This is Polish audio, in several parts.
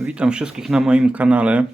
Witam wszystkich na moim kanale.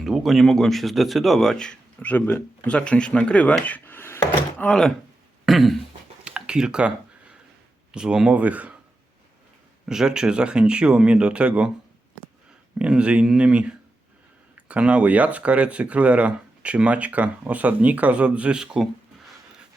Długo nie mogłem się zdecydować, żeby zacząć nagrywać, ale kilka złomowych rzeczy zachęciło mnie do tego. Między innymi kanały Jacka Recyklera, czy Maćka Osadnika z Odzysku,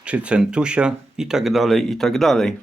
czy Centusia i tak dalej, i tak dalej.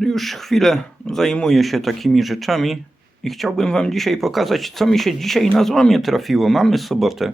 Już chwilę zajmuję się takimi rzeczami i chciałbym Wam dzisiaj pokazać, co mi się dzisiaj na złomie trafiło. Mamy sobotę,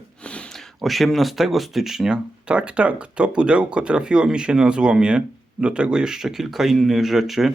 18 stycznia. Tak, tak, to pudełko trafiło mi się na złomie. Do tego jeszcze kilka innych rzeczy.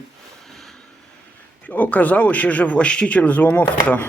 Okazało się, że właściciel złomowca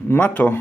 ma to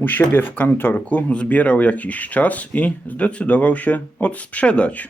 u siebie w kantorku, zbierał jakiś czas i zdecydował się odsprzedać.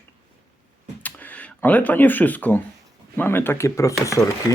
Ale to nie wszystko. Mamy takie procesorki.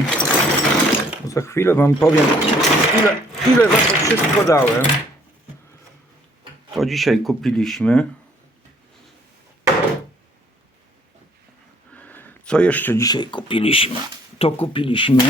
Za chwilę Wam powiem, ile, ile za to wszystko dałem. To dzisiaj kupiliśmy. Co jeszcze dzisiaj kupiliśmy? To kupiliśmy.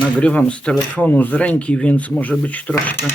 Nagrywam z telefonu, z ręki, więc może być troszkę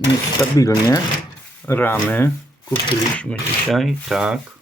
niestabilnie. Ramy kupiliśmy dzisiaj, tak.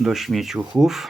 Do śmieciuchów.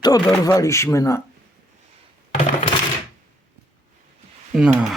To dorwaliśmy na na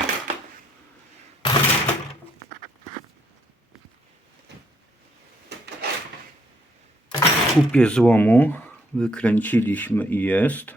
kupie złomu wykręciliśmy i jest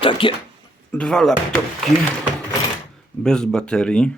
takie dwa laptopki bez baterii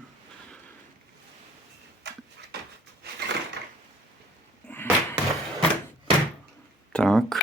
tak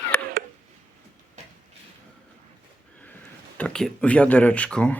takie wiadereczko.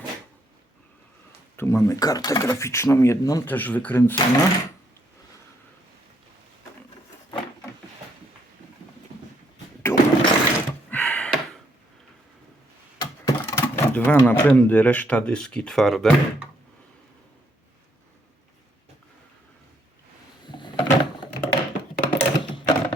Tu mamy kartę graficzną jedną też wykręconą dwa napędy, reszta dyski twarde.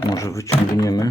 Może wyciągniemy.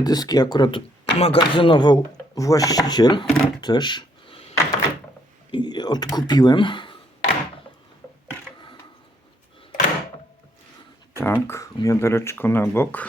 Te dyski akurat magazynował właściciel też. I odkupiłem. Tak, wiadereczko na bok.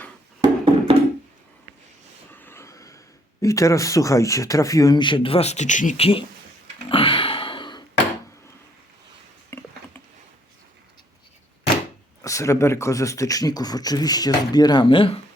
I teraz słuchajcie, trafiły mi się dwa styczniki. Sreberko ze styczników oczywiście zbieramy.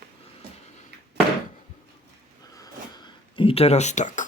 I teraz tak.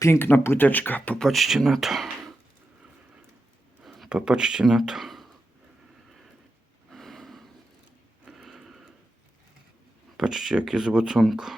Piękna płyteczka. Popatrzcie na to. Popatrzcie na to. Patrzcie, jakie złoconko.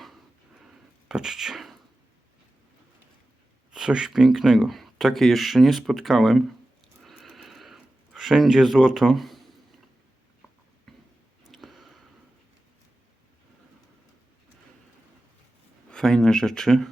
Patrzcie. Coś pięknego. Takie jeszcze nie spotkałem. Wszędzie złoto. Fajne rzeczy.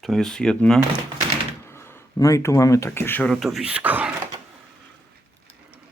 To jest jedna. No i tu mamy takie szrotowisko.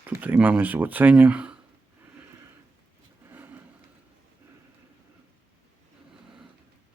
Tutaj mamy złocenia.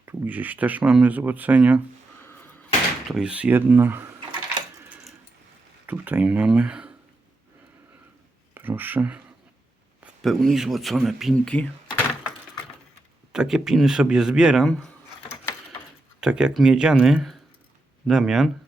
Tu gdzieś też mamy złocenia. To jest jedna. Tutaj mamy. Proszę. W pełni złocone pinki. Takie piny sobie zbieram. Tak jak miedziany Damian.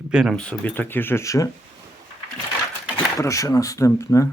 Zbieram sobie takie rzeczy. Proszę następne.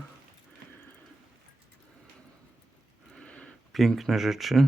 Piękne rzeczy.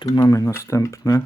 Tu mamy następne.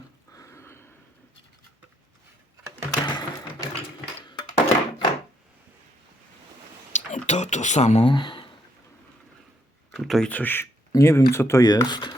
To to samo. Tutaj coś, nie wiem co to jest,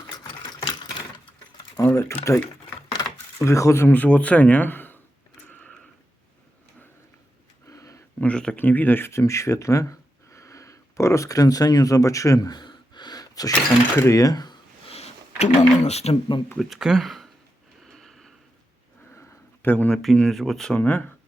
ale tutaj wychodzą złocenia. Może tak nie widać w tym świetle. Po rozkręceniu zobaczymy, co się tam kryje. Tu mamy następną płytkę. Pełne piny złocone.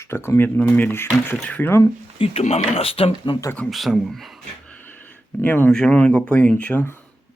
Już taką jedną mieliśmy przed chwilą. I tu mamy następną taką samą. Nie mam zielonego pojęcia,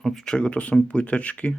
od czego to są płyteczki.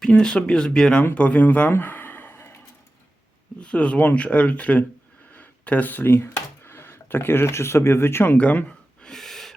Piny sobie zbieram, powiem Wam. Ze złącz Eltry, Tesli. Takie rzeczy sobie wyciągam.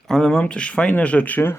Ale mam też fajne rzeczy.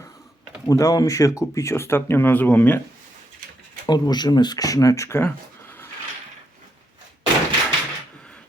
Udało mi się kupić ostatnio na złomie. Odłożymy skrzyneczkę.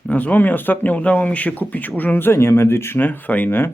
Na złomie ostatnio udało mi się kupić urządzenie medyczne, fajne.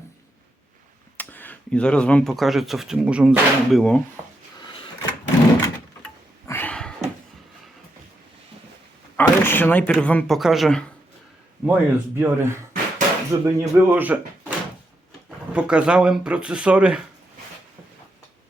I zaraz Wam pokażę, co w tym urządzeniu było. A jeszcze najpierw Wam pokażę moje zbiory, żeby nie było, że pokazałem procesory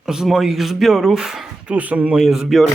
z moich zbiorów. Tu są moje zbiory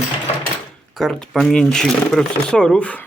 kart pamięci i procesorów.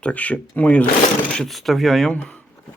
Tak się moje przedstawiają.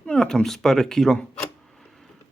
No a tam z parę kilo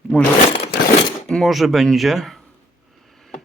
może, może będzie.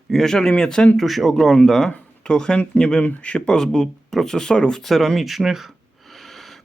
Jeżeli mnie Centuś ogląda, to chętnie bym się pozbył procesorów ceramicznych,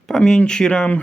pamięci RAM.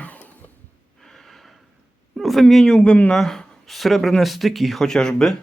No, wymieniłbym na srebrne styki chociażby,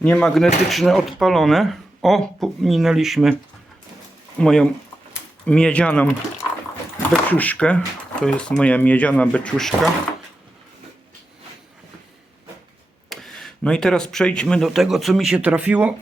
niemagnetyczne odpalone. O, minęliśmy moją miedzianą beczuszkę. To jest moja miedziana beczuszka. No i teraz przejdźmy do tego, co mi się trafiło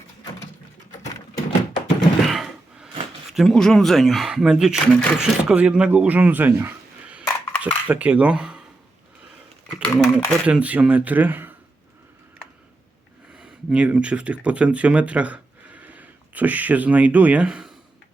w tym urządzeniu medycznym. To wszystko z jednego urządzenia. Coś takiego. Tutaj mamy potencjometry. Nie wiem, czy w tych potencjometrach coś się znajduje,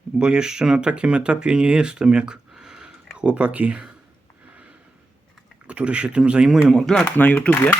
bo jeszcze na takim etapie nie jestem jak chłopaki, które się tym zajmują od lat na YouTubie.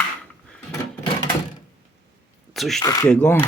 Coś takiego.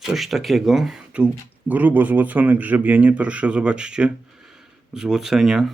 Coś takiego. Tu grubo złocone grzebienie. Proszę zobaczcie. Złocenia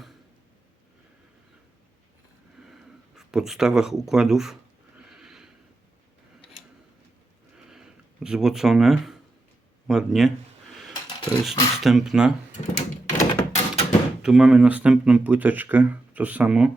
w podstawach układów. Złocone. Ładnie. To jest następna. Tu mamy następną płyteczkę. To samo.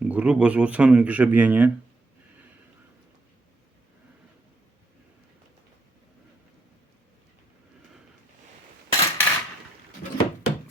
Grubo złocone grzebienie.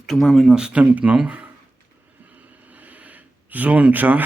Tu mamy następną. Złącza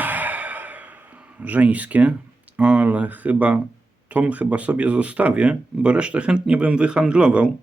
żeńskie, ale chyba tą chyba sobie zostawię, bo resztę chętnie bym wyhandlował.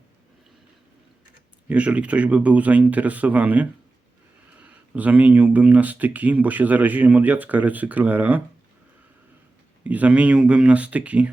Jeżeli ktoś by był zainteresowany, zamieniłbym na styki, bo się zaraziłem od Jacka recyklera i zamieniłbym na styki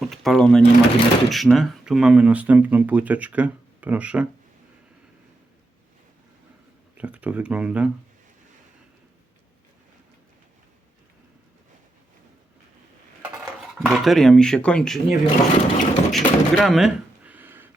odpalone niemagnetyczne. Tu mamy następną płyteczkę, proszę. Tak to wygląda. Bateria mi się kończy, nie wiem czy gramy.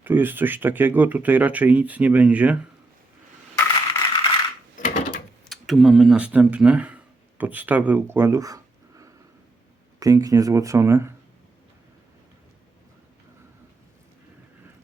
Tu jest coś takiego, tutaj raczej nic nie będzie. Tu mamy następne podstawy układów. Pięknie złocone.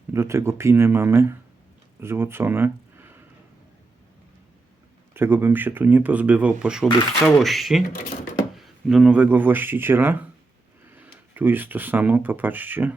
Do tego piny mamy złocone. Tego bym się tu nie pozbywał, poszłoby w całości do nowego właściciela. Tu jest to samo, popatrzcie.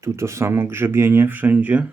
Tu to samo, grzebienie wszędzie.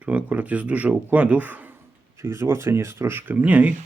Tu akurat jest dużo układów. Tych złoceń jest troszkę mniej.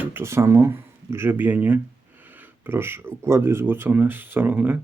Tu to samo, grzebienie. Proszę, układy złocone, scalone.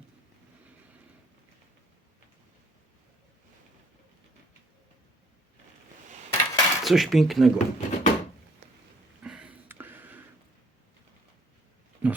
Coś pięknego.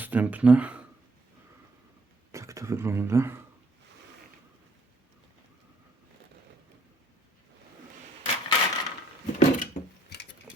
następne. Tak to wygląda.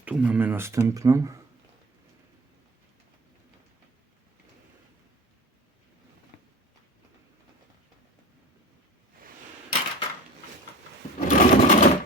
Tu mamy następną.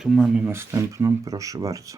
Tu mamy następną, proszę bardzo.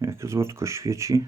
Jak złotko świeci.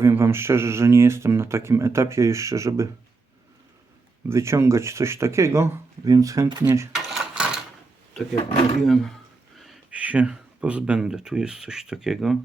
Powiem Wam szczerze, że nie jestem na takim etapie jeszcze, żeby wyciągać coś takiego, więc chętnie, tak jak mówiłem, się pozbędę. Tu jest coś takiego.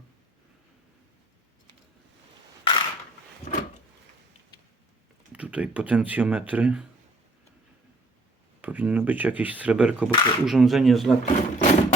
Tutaj potencjometry. Powinno być jakieś sreberko, bo to urządzenie z lat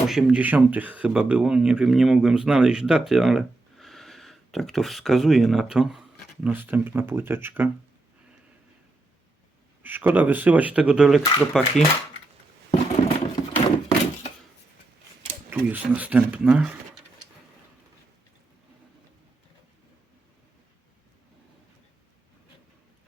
80. chyba było. Nie wiem, nie mogłem znaleźć daty, ale tak to wskazuje na to. Następna płyteczka. Szkoda wysyłać tego do elektropaki. Tu jest następna.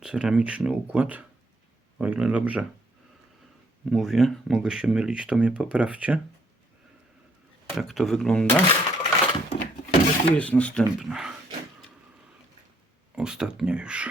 Ceramiczny układ. O ile dobrze mówię, mogę się mylić, to mnie poprawcie. Tak to wygląda. A tu jest następna. Ostatnia już.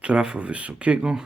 Trafo wysokiego.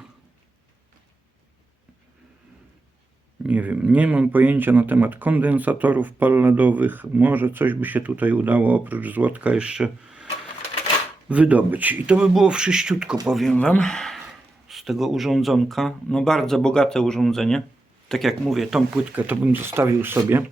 Nie wiem, nie mam pojęcia na temat kondensatorów palladowych. Może coś by się tutaj udało oprócz złotka jeszcze wydobyć. I to by było wszyściutko, powiem Wam, z tego urządzonka. No bardzo bogate urządzenie. Tak jak mówię, tą płytkę to bym zostawił sobie,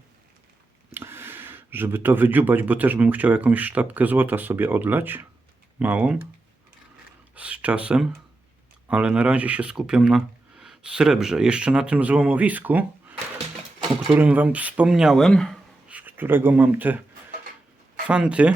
żeby to wydziubać, bo też bym chciał jakąś sztabkę złota sobie odlać. Małą. Z czasem. Ale na razie się skupiam na srebrze. Jeszcze na tym złomowisku, o którym Wam wspomniałem, z którego mam te fanty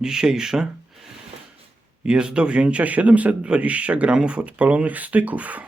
dzisiejsze, jest do wzięcia 720 gramów odpalonych styków.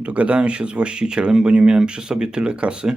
Dogadałem się z właścicielem, bo nie miałem przy sobie tyle kasy,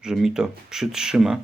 że mi to przytrzyma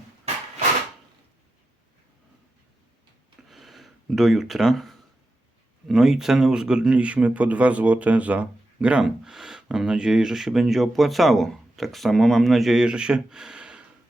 do jutra. No i cenę uzgodniliśmy po 2 zł za gram. Mam nadzieję, że się będzie opłacało. Tak samo mam nadzieję, że się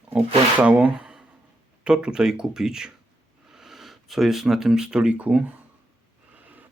opłacało to tutaj kupić, co jest na tym stoliku.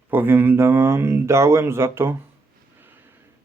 Powiem, dałem, dałem za to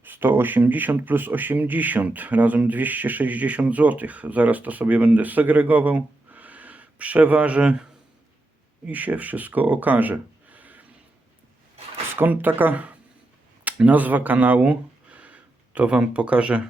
180 plus 80, razem 260 zł. Zaraz to sobie będę segregował, przeważę i się wszystko okaże. Skąd taka nazwa kanału, to Wam pokażę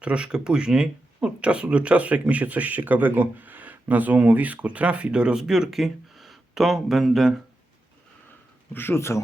troszkę później. Od czasu do czasu, jak mi się coś ciekawego na złomowisku trafi do rozbiórki, to będę wrzucał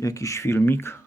jakiś filmik.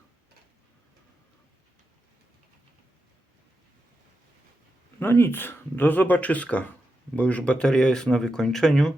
No nic, do zobaczyska, bo już bateria jest na wykończeniu.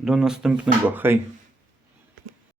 Do następnego. Hej.